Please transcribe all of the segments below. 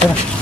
ほら。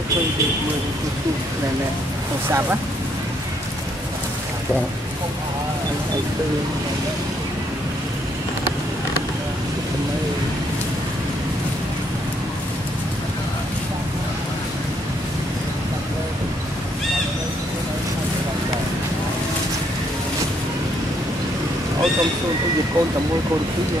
trong xuân có dịch côn tầm môi côn khí vậy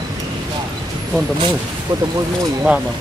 កូនតែមួយ Côn tầm môi môi vậy បាទបាទ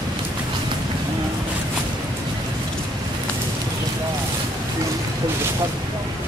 Côn dịch thật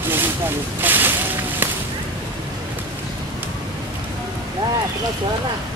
Nhiều đi xa dịch thật Nè, cái nó sớm à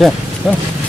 对，嗯。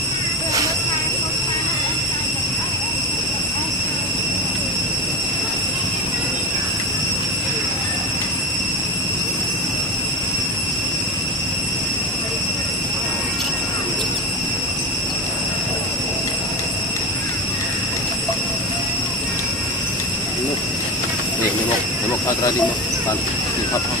Pak Radi mah pan di hap hap.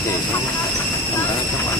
Okay, sama-sama.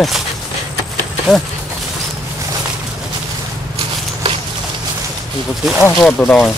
Đây. Đây. Thì có cái áo ruột rồi rồi.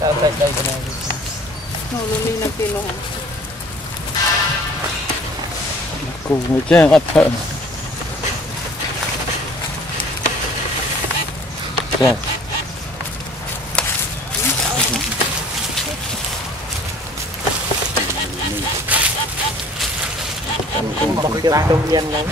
Sao đây đây cái này No, lo ni na pilo ha. Cùng với che gắt thợ. Cũng cái ba đông yên đấy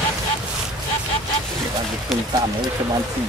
Bạn được cùng tạm ấy cho bạn xỉ.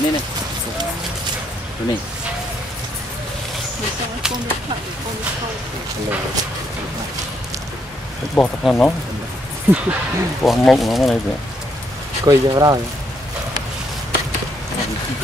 ตัวนี้นะตัวนี้បោះទៅខាងនោះបោះមុខនោះមកនេះទៀតកុយយ៉ាងរ៉ាយ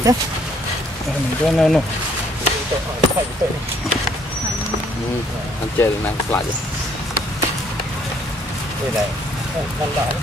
ចាអាមិនដឹងនៅនោះខាងចេលណាស់ខ្លាច់ទេដែរដល់ដល់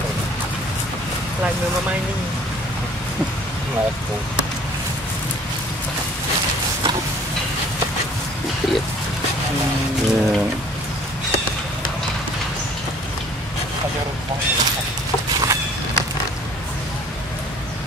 ខ្លាច់មើលមកម៉ៃនេះមកពូ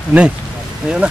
Ni, ni lah.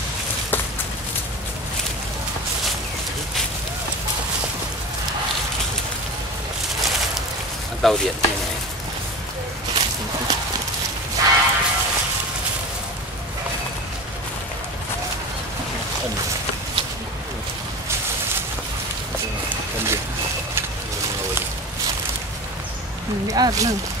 Ni at na.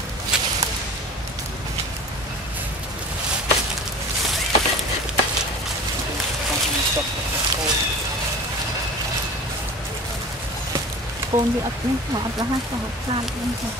កូនវាអត់នេះមកអត់រហ័សទៅខ្លាចនេះចាបង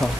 어.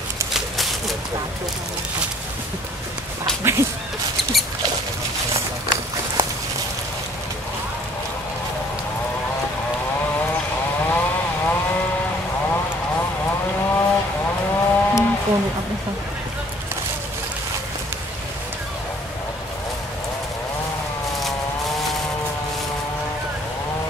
오늘 앞에서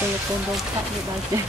ទៅកូនបងខាត់វាបាយចេះ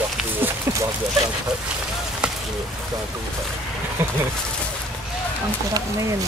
យកវាបងយកតាមផឹកវាតាមទូផឹកអង្គរកមែន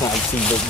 đây là sao xin đúng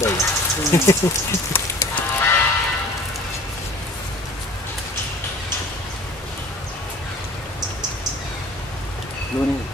luôn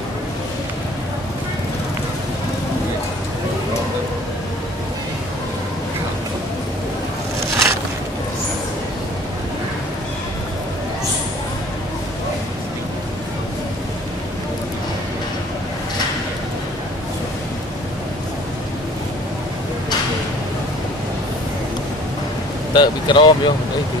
ទៅពីក្រមយោអីគឺ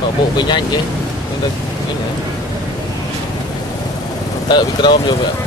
បើបុកបញ្ញាញ់គេទៅទៅពីក្រមយោវា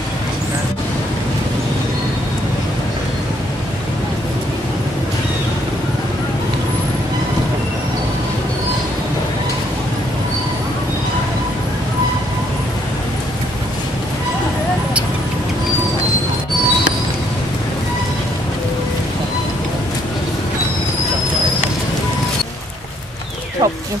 Rồi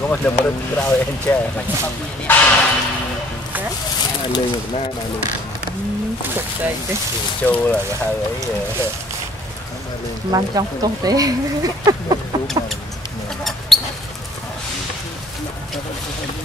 có một lần một lần rau em chè. Đà lường của na, đà lường. Đây chứ. Châu là cái hai ấy. Mang trong công tế.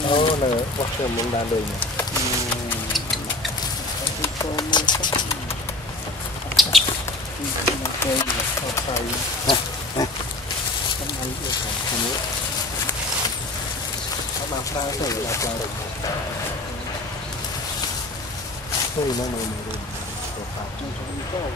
Ô, là quá trời muốn đà lường. sao sửa là sao tôi nó mày mày rồi của phạt cho cho đi câu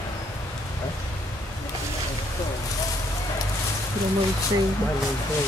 Rồi mười cây Rồi mười cây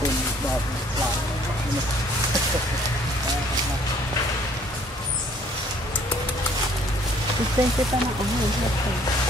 Cùng đọt lắm Cái tên cái tên nó ống lên hết rồi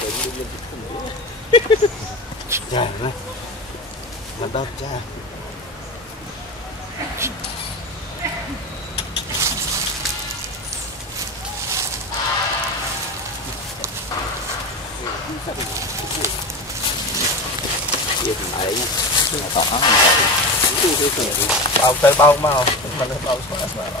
tôi bao tới bao mau mà nó bao xoát mà nó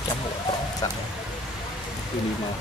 chấm một tròn sẵn ทีนี้มา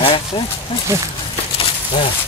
Hả? À,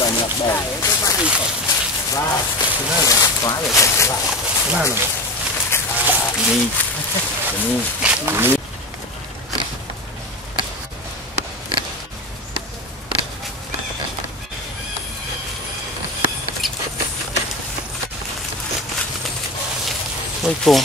จอมหลับได้ว่าหน้าเลยขวาเลยหน้าเลย đi đi ไม่โกงทั đi đi đi quay cuồng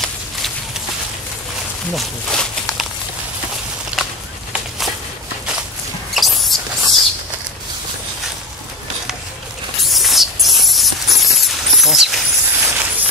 Oh.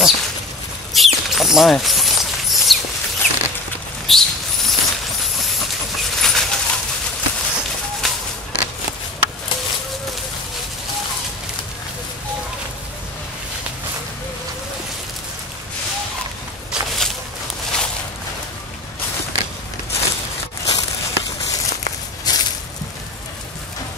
Oh. Up.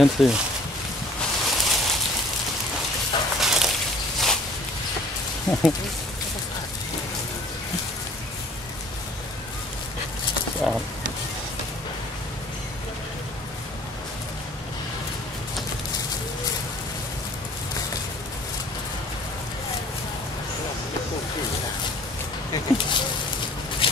więcej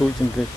консалтинга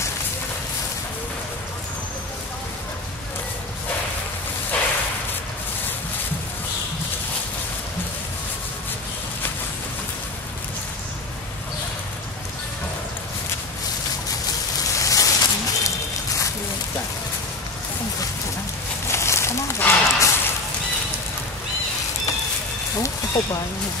后脖子